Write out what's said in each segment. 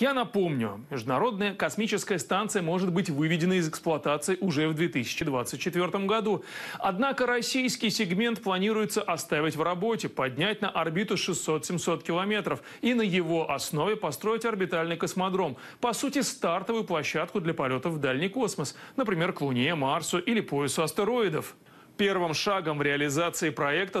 Я напомню, Международная космическая станция может быть выведена из эксплуатации уже в 2024 году. Однако российский сегмент планируется оставить в работе, поднять на орбиту 600-700 километров и на его основе построить орбитальный космодром. По сути, стартовую площадку для полетов в дальний космос, например, к Луне, Марсу или поясу астероидов. Первым шагом в реализации проекта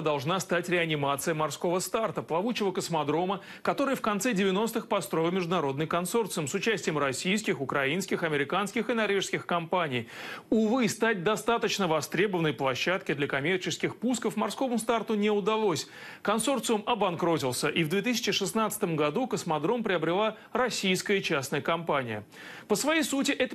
должна стать реанимация морского старта, плавучего космодрома, который в конце 90-х построил международный консорциум с участием российских, украинских, американских и норвежских компаний. Увы, стать достаточно востребованной площадкой для коммерческих пусков морскому старту не удалось. Консорциум обанкротился, и в 2016 году космодром приобрела российская частная компания. По своей сути, это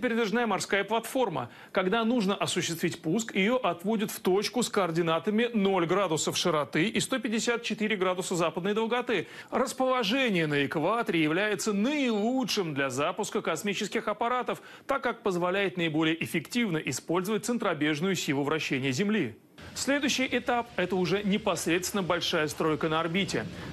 передвижная морская платформа. Когда нужно осуществить пуск, ее отводят в то точку с координатами 0 градусов широты и 154 градуса западной долготы. Расположение на экваторе является наилучшим для запуска космических аппаратов, так как позволяет наиболее эффективно использовать центробежную силу вращения Земли. Следующий этап – это уже непосредственно большая стройка на орбите.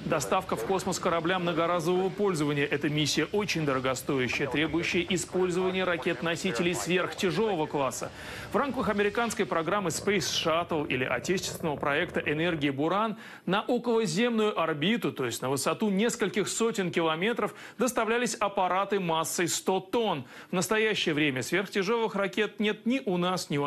Доставка в космос корабля многоразового пользования – это миссия очень дорогостоящая, требующая использования ракет-носителей сверхтяжелого класса. В рамках американской программы Space Shuttle или отечественного проекта «Энергия Буран» на околоземную орбиту, то есть на высоту нескольких сотен километров, доставлялись аппараты массой 100 тонн. В настоящее время сверхтяжелых ракет нет ни у нас, ни у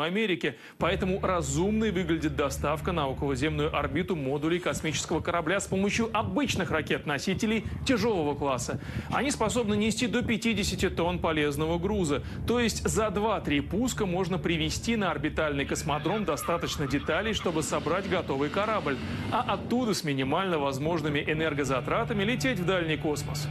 Америки, поэтому разумный выглядит выглядит доставка на околоземную орбиту модулей космического корабля с помощью обычных ракет-носителей тяжелого класса. Они способны нести до 50 тонн полезного груза. То есть за 2-3 пуска можно привести на орбитальный космодром достаточно деталей, чтобы собрать готовый корабль, а оттуда с минимально возможными энергозатратами лететь в дальний космос.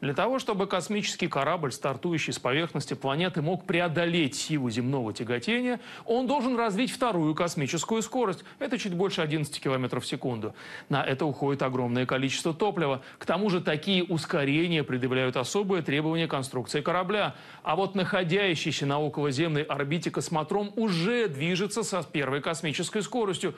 Для того, чтобы космический корабль, стартующий с поверхности планеты, мог преодолеть силу земного тяготения, он должен развить вторую космическую скорость. Это чуть больше 11 км в секунду. На это уходит огромное количество топлива. К тому же такие ускорения предъявляют особые требования конструкции корабля. А вот находящийся на околоземной орбите космодром уже движется со первой космической скоростью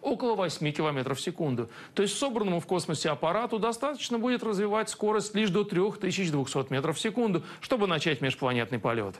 около 8 км в секунду. То есть собранному в космосе аппарату достаточно будет развивать скорость лишь до 3000 1200 метров в секунду, чтобы начать межпланетный полет.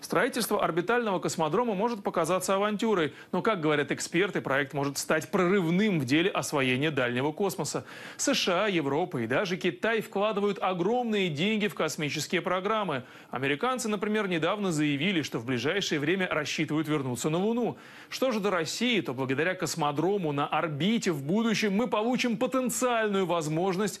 Строительство орбитального космодрома может показаться авантюрой, но, как говорят эксперты, проект может стать прорывным в деле освоения дальнего космоса. США, Европа и даже Китай вкладывают огромные деньги в космические программы. Американцы, например, недавно заявили, что в ближайшее время рассчитывают вернуться на Луну. Что же до России, то благодаря космодрому на орбите в будущем мы получим потенциальную возможность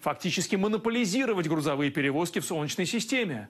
фактически монополизировать грузовые перевозки в Солнечной системе.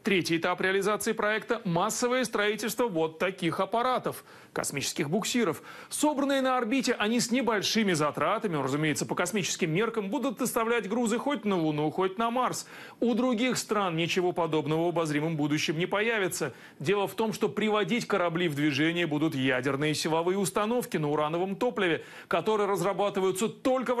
Третий этап реализации проекта – массовое строительство вот таких аппаратов – космических буксиров. Собранные на орбите, они с небольшими затратами, разумеется, по космическим меркам, будут доставлять грузы хоть на Луну, хоть на Марс. У других стран ничего подобного в обозримом будущем не появится. Дело в том, что приводить корабли в движение будут ядерные силовые установки на урановом топливе, которые разрабатываются только в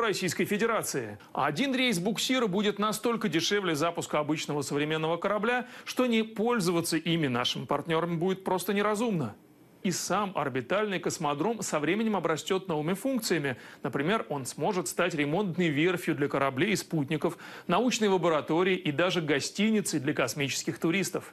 Российской Федерации. Один рейс буксира будет настолько дешевле запуска обычного современного корабля, что не пользоваться ими нашим партнерам будет просто неразумно. И сам орбитальный космодром со временем обрастет новыми функциями. Например, он сможет стать ремонтной верфью для кораблей и спутников, научной лабораторией и даже гостиницей для космических туристов.